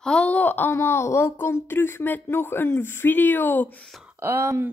Hallo allemaal, welkom terug met nog een video. Ehm,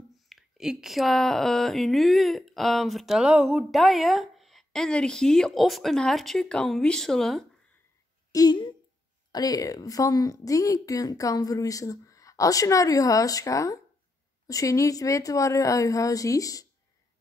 ik ga uh, u nu uh, vertellen hoe dat je energie of een hartje kan wisselen in, allee, van dingen kan verwisselen. Als je naar je huis gaat, als je niet weet waar je huis is,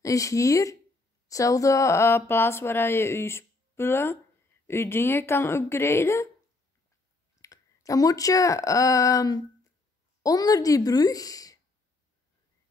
is hier hetzelfde uh, plaats waar je je spullen, je dingen kan upgraden. Dan moet je um, onder die brug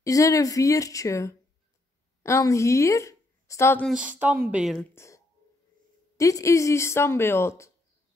is een riviertje. En hier staat een standbeeld. Dit is die standbeeld.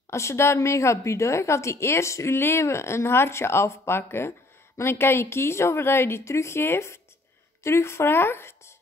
Als je daarmee gaat bieden, gaat hij eerst je leven een hartje afpakken. Maar dan kan je kiezen of dat je die teruggeeft, terugvraagt.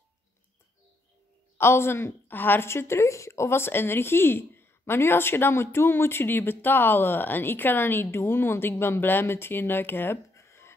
Als een hartje terug of als energie. Maar nu als je dat moet doen, moet je die betalen. En ik ga dat niet doen, want ik ben blij met hetgeen dat ik heb.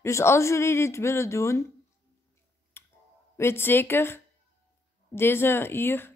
Dus als jullie dit willen doen, weet zeker, deze hier.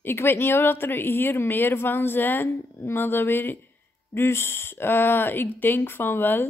Ik weet niet of dat er hier meer van zijn, maar dat weet ik. Dus uh, ik denk van wel.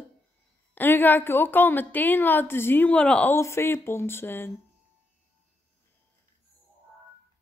En dan ga ik je ook al meteen laten zien waar alle veepons zijn.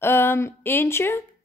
Um, eentje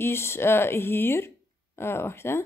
is uh, hier. Uh, wacht hè.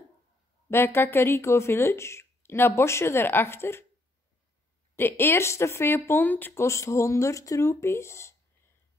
Bij Kakariko Village. In dat bosje daarachter. De eerste veepond kost 100 roepies.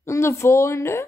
Dan de volgende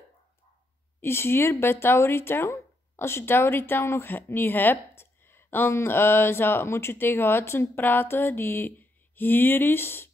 is hier bij Town. Als je Town nog niet hebt, dan uh, zou, moet je tegen Hudson praten, die hier is.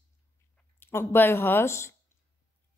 Ook bij je huis.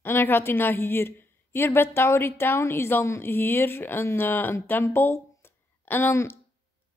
En dan gaat hij naar hier. Hier bij Tauri Town is dan hier een, uh, een tempel. En dan,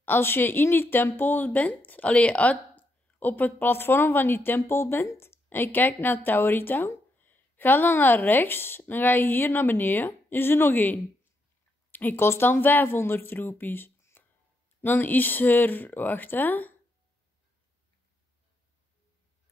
als je in die tempel bent, alleen uit, op het platform van die tempel bent, en je kijkt naar Tauri Town, ga dan naar rechts, dan ga je hier naar beneden, is er nog één. Die kost dan 500 roepies. Dan is er, wacht hè.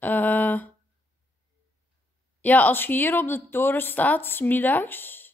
Uh, ja, als je hier op de toren staat, smiddags,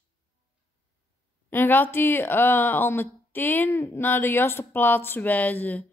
dan gaat hij uh, al meteen naar de juiste plaats wijzen.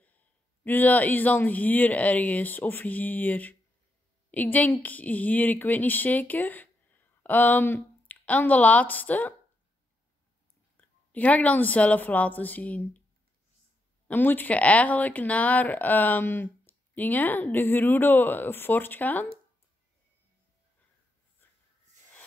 Dus dat is dan hier ergens, of hier. Ik denk hier, ik weet niet zeker. Um, en de laatste, die ga ik dan zelf laten zien. Dan moet je eigenlijk naar um, dingen, de Gerudo Fort gaan.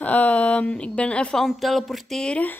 Um, ik ben even aan het teleporteren.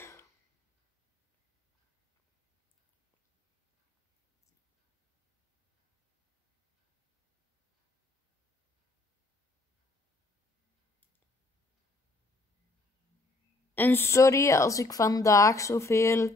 En sorry als ik vandaag zoveel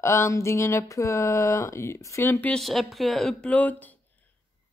um, dingen heb, uh, filmpjes heb geüpload.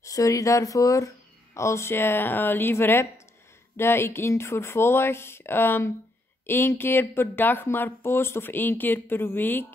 Sorry daarvoor. Als jij uh, liever hebt dat ik in het vervolg um, één keer per dag maar post of één keer per week.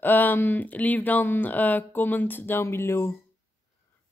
Um, leave dan uh, comment down below.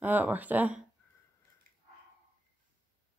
Uh, wacht hè.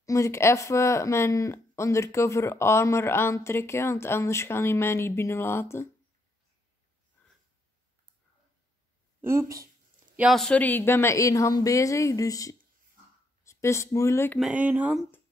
Moet ik even mijn undercover armor aantrekken, want anders gaan die mij niet binnenlaten. Oeps. Ja, sorry, ik ben met één hand bezig, dus het is best moeilijk met één hand.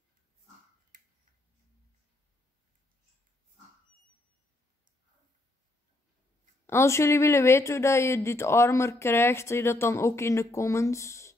Als jullie willen weten hoe dat je dit armor krijgt, zeg dat dan ook in de comments.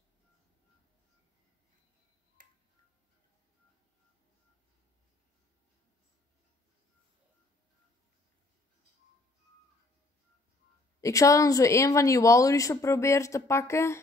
Ik zal dan zo een van die walrussen proberen te pakken.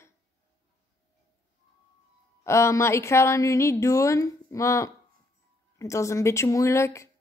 Uh, maar ik ga dat nu niet doen. Maar dat is een beetje moeilijk.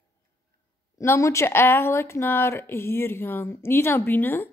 Dan moet je eigenlijk naar hier gaan. Niet naar binnen.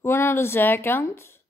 Gewoon naar de zijkant.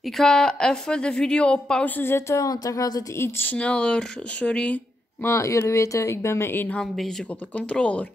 Ik ga even de video op pauze zetten, want dan gaat het iets sneller. Sorry. Maar jullie weten, ik ben met één hand bezig op de controller.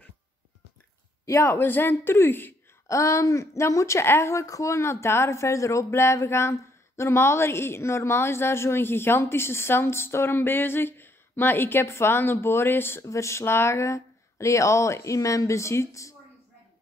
Ja, we zijn terug. Um, dan moet je eigenlijk gewoon naar daar verderop blijven gaan. Normaal, normaal is daar zo'n gigantische sandstorm bezig. Maar ik heb Vane Boris verslagen. Allee, al in mijn bezit.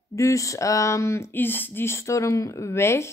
Dus um, is die storm weg.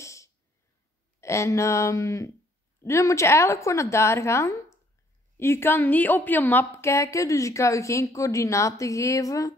En um, dus dan moet je eigenlijk gewoon naar daar gaan. Je kan niet op je map kijken, dus ik ga je geen coördinaten geven.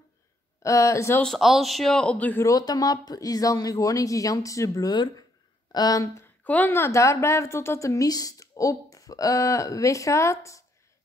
Uh, zelfs als je op de grote map is dan gewoon een gigantische blur. Uh, gewoon naar daar blijven totdat de mist op uh, weggaat.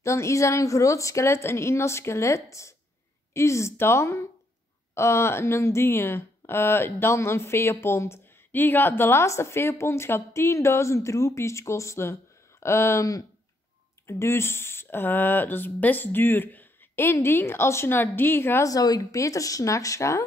Dan is er een groot skelet en in dat skelet is dan uh, een ding. dan een veepond. Die gaat, de laatste veepond gaat 10.000 roepies kosten. Um, dus dat is best duur. Eén ding, als je naar die gaat, zou ik beter s'nachts gaan.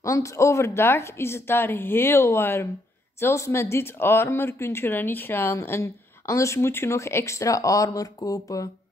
Want overdag is het daar heel warm. Zelfs met dit armor kun je daar niet gaan. En anders moet je nog extra armor kopen.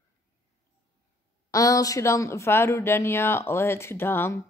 Als je dan Varudania al hebt gedaan.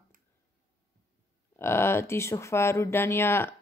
Uh, het is toch Varudania.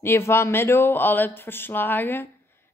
Nee, Van Meadow al hebt verslagen.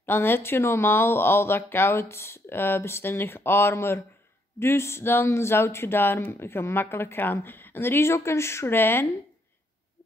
Dan heb je normaal al dat koud uh, bestendig armor dus dan zou je daar gemakkelijk gaan. En er is ook een shrine.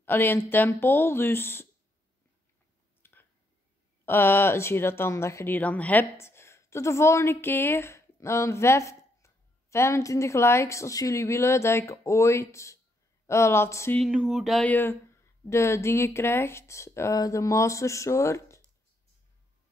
Alleen een tempel. Dus uh, zie je dat dan, dat je die dan hebt. Tot de volgende keer. Uh, vijf, 25 likes als jullie willen dat ik ooit uh, laat zien hoe dat je de dingen krijgt. Uh, de Master Sword.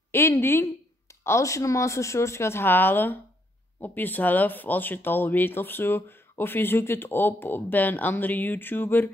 Ding. Als je de Master Sword gaat halen op jezelf als je het al weet of zo. Of je zoekt het op bij een andere YouTuber.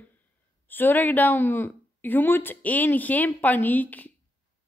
Zorg dan. Je moet één, geen paniek.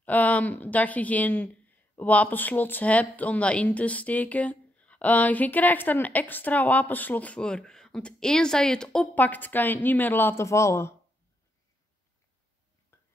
Um, dat je geen wapenslots hebt om dat in te steken. Uh, je krijgt er een extra wapenslot voor. Want eens dat je het oppakt, kan je het niet meer laten vallen.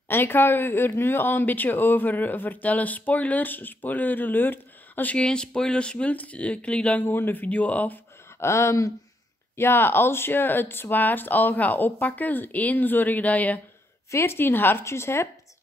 En ik ga u er nu al een beetje over vertellen. Spoilers, spoiler alert. Als je geen spoilers wilt, eh, klik dan gewoon de video af. Um, ja, als je het zwaard al gaat oppakken, één, zorg dat je 14 hartjes hebt.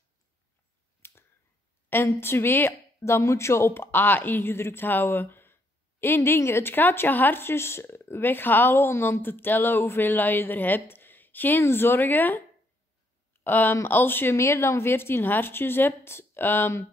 En twee, dan moet je op A ingedrukt houden. Eén ding, het gaat je hartjes weghalen om dan te tellen hoeveel je er hebt. Geen zorgen. Um, als je meer dan 14 hartjes hebt, um,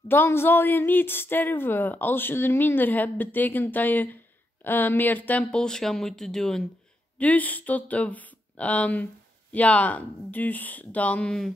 dan zal je niet sterven. Als je er minder hebt, betekent dat je uh, meer tempels gaat moeten doen. Dus tot de. Um, ja, dus dan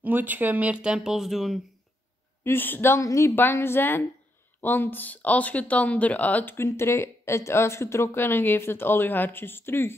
moet je meer tempels doen. Dus dan niet bang zijn. Want als je het dan eruit kunt het uitgetrokken, dan geeft het al je hartjes terug.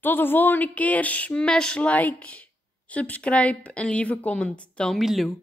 Tot de volgende keer. Smash like, subscribe en lieve comment down below.